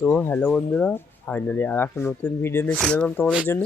তো হ্যালো বন্ধুরা ফাইনালি আর একটা নতুন ভিডিও নিয়ে চলে এলাম তোমাদের জন্য।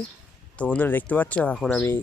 তো বন্ধুরা দেখতে পাচ্ছ, এখন আমি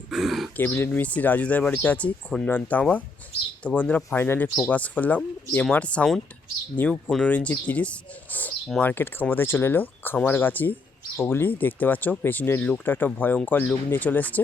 ক্যাবিনেট মিস্ত্রি রাজুদার বাড়িতে আছি, খন্ডান তাঁবা তো বন্ধুরা ফাইনালি ফোকাস করলাম এমআর সাউন্ড নিউ পনেরো ইঞ্চি তিরিশ মার্কেট খামাতে চলে এলো, খামার গাছি ওগুলি দেখতে পাচ্ছ, পেছনের লুকটা একটা ভয়ঙ্কর লুক নিয়ে চলে এসছে।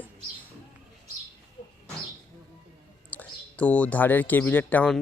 তো ধারের কেবিনেটটা এখন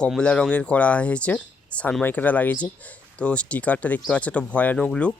কমলা রঙের করা হয়েছে সানমাইকাটা লাগিয়েছে। তো স্টিকারটা দেখতে পাচ্ছ, একটা ভয়ানক লুক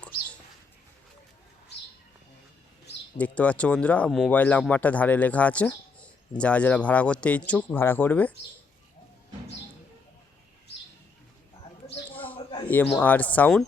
দেখতে পাচ্ছ বন্ধুরা মোবাইল নাম্বারটা ধারে লেখা আছে। যারা যারা ভাড়া করতে ইচ্ছুক, ভাড়া করবে। এম আর সাউন্ড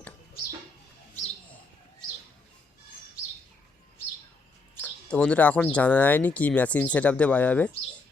তো বন্ধুরা, এখন জানা যায়নি কি মেশিন সেট আপ দিয়ে বাজাবে।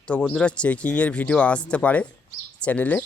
তো বন্ধুরা চেকিংয়ের ভিডিও আসতে পারে চ্যানেলে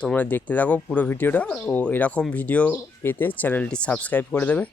তোমরা দেখতে থাকো পুরো ভিডিওটা ও এরকম ভিডিও পেতে চ্যানেলটি সাবস্ক্রাইব করে দেবে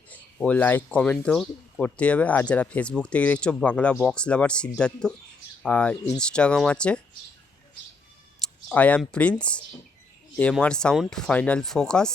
ও লাইক কমেন্টও করতে হবে। আর যারা ফেসবুক থেকে দেখছ, বাংলা বক্স লাভার সিদ্ধার্থ আর ইনস্টাগ্রাম আছে I am prince M R sound final focus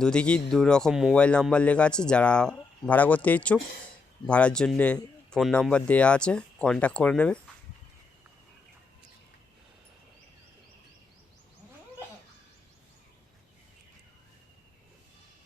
দুদিকেই দু রকম মোবাইল নাম্বার লেখা আছে। যারা ভাড়া করতে ইচ্ছুক, ভাড়ার জন্যে ফোন নাম্বার দেওয়া আছে কন্ট্যাক্ট করে নেবে।